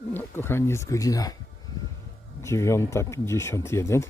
No, kochani, jest godzina 9.51.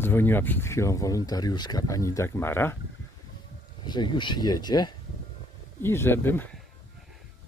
Dzwoniła przed chwilą wolontariuszka pani Dagmara, że już jedzie i żebym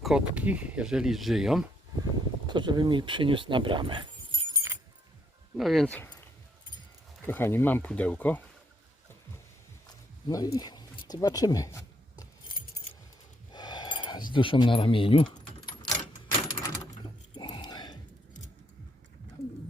kotki, jeżeli żyją, to żebym jej przyniósł na bramę. No więc, kochani, mam pudełko. No i zobaczymy. Z duszą na ramieniu.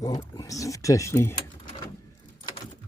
Bo wcześniej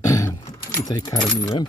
tutaj karmiłem.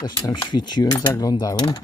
Też tam świeciłem, zaglądałem.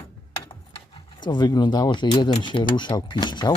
To wyglądało, że jeden się ruszał, piszczał,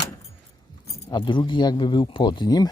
a drugi jakby był pod nim.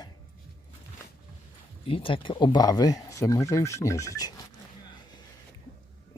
I takie obawy, że może już nie żyć.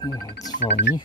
No, Dzwoni.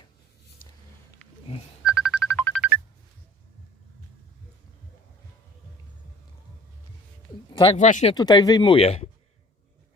Tak właśnie tutaj wyjmuję.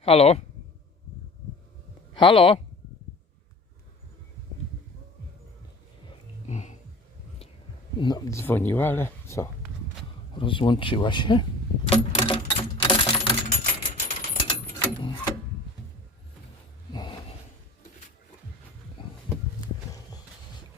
Halo? Halo? No, dzwoniła, ale co? Rozłączyła się?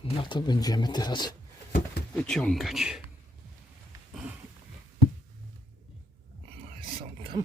No to będziemy teraz wyciągać. Są tam.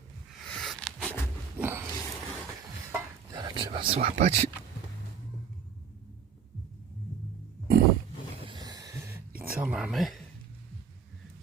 Teraz trzeba złapać. I co mamy?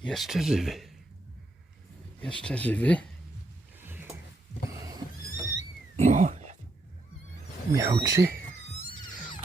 Jeszcze żywy. Jeszcze żywy. No. Miałczy.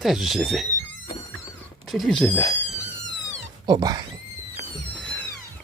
Też żywy. Czyli żywe. Oba.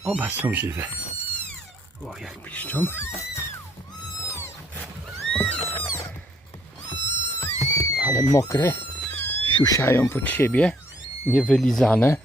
Oba są żywe. O, jak piszczą. Mokre. Siusiają pod siebie. Niewylizane.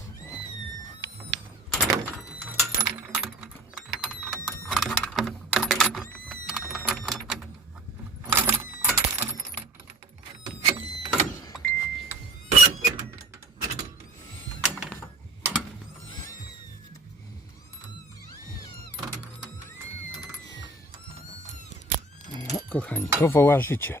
No, kochani, to woła życie.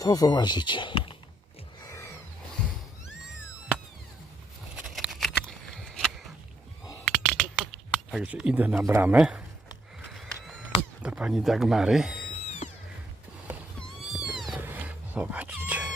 To woła życie. Także idę na bramę do pani Dagmary. Zobaczcie.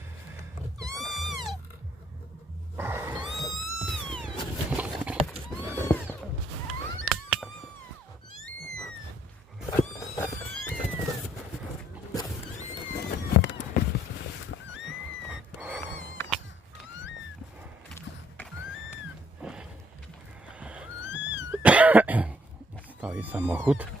Samochód.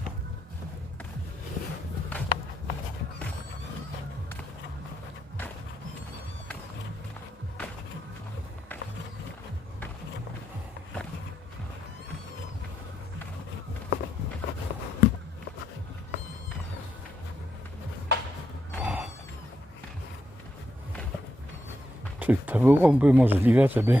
Czy to byłoby możliwe, żeby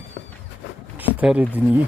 4 dni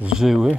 żyły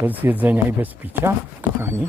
bez jedzenia i bez picia, kochani?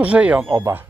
No żyją oba.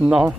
No.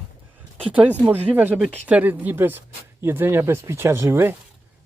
Czy to jest możliwe, żeby 4 dni bez jedzenia, bez picia żyły?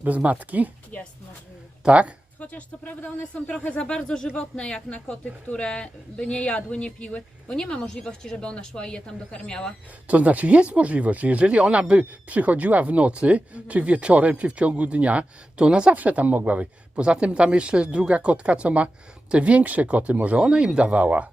Bez matki? Jest możliwe. Tak? chociaż co prawda one są trochę za bardzo żywotne jak na koty, które by nie jadły, nie piły, bo nie ma możliwości, żeby ona szła i je tam dokarmiała. To znaczy jest możliwość, że jeżeli ona by przychodziła w nocy, czy wieczorem, czy w ciągu dnia, to ona zawsze tam mogła być. Poza tym tam jeszcze druga kotka, co ma te większe koty, może ona im dawała.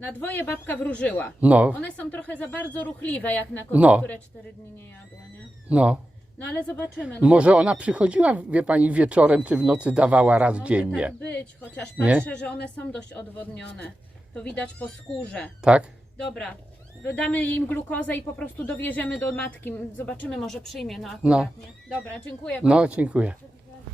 Na dwoje babka wróżyła. No, One są trochę za bardzo ruchliwe jak na koty, No. które cztery dni nie jadły, nie? no. No ale zobaczymy. No, Może ona przychodziła, wie pani, wieczorem czy w nocy dawała raz może dziennie. tak być, chociaż Nie? patrzę, że one są dość odwodnione. To widać po skórze. Tak? Dobra, wydamy im glukozę i po prostu dowieziemy do matki. Zobaczymy, może przyjmie, no akurat, No. nie? Dobra, dziękuję No, bardzo. dziękuję.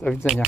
Do widzenia.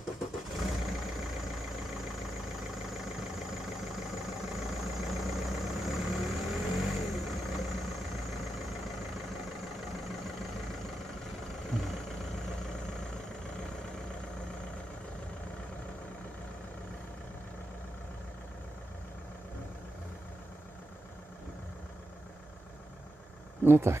No tak.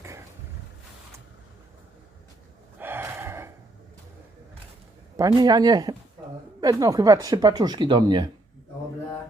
Panie Janie, będą chyba trzy paczuszki do mnie. Dobra.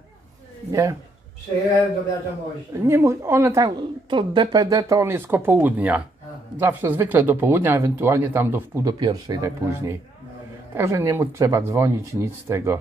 Nie? Przyjąłem do wiadomości. Nie mój, one tam, to DPD to on jest ko południa. Aha. Zawsze zwykle do południa, ewentualnie tam do wpół do pierwszej najpóźniej. Dobra. Także nie mu trzeba dzwonić, nic z tego.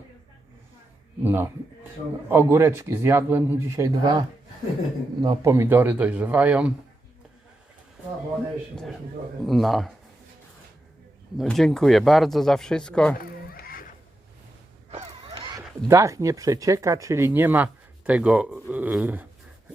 No. Super. Ogóreczki zjadłem dzisiaj dwa. No, pomidory dojrzewają. No bo one jeszcze muszą trochę. No. no. Dziękuję bardzo za wszystko. Dach nie przecieka, czyli nie ma tego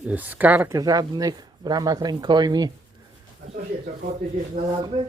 y, y, skarg żadnych w ramach rękojmi. A co się, co koty gdzieś znalazłeś?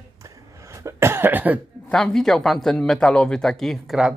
Tam widział pan ten metalowy taki krat.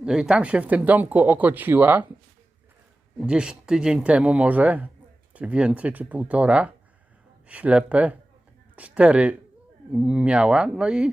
No i tam się w tym domku okociła gdzieś tydzień temu może, czy więcej, czy półtora, ślepe. Cztery miała, no i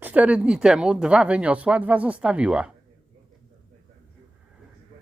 cztery dni temu dwa wyniosła, dwa zostawiła.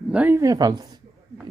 No i wie pan,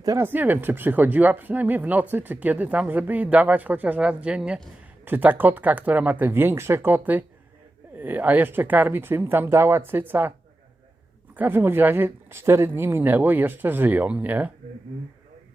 teraz nie wiem, czy przychodziła przynajmniej w nocy, czy kiedy tam, żeby jej dawać chociaż raz dziennie, czy ta kotka, która ma te większe koty, y, a jeszcze karmi, czy im tam dała cyca. W każdym razie cztery dni minęło i jeszcze żyją, nie?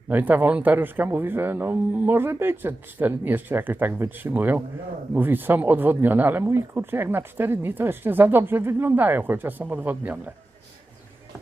No i ta wolontariuszka mówi, że no może być, że cztery dni jeszcze jakoś tak wytrzymują. Mówi, są odwodnione, ale mówi, kurczę, jak na cztery dni to jeszcze za dobrze wyglądają, chociaż są odwodnione.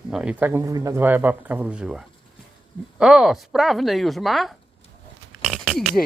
No i tak mówi, na dwa babka wróżyła. O, sprawny już ma? I gdzie.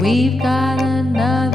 We've got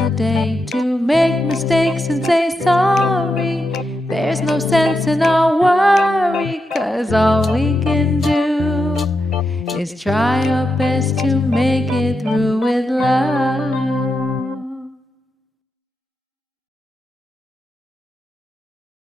day to make mistakes and say sorry. There's no sense in our worry, cause all we can do is try our best to make it through with love.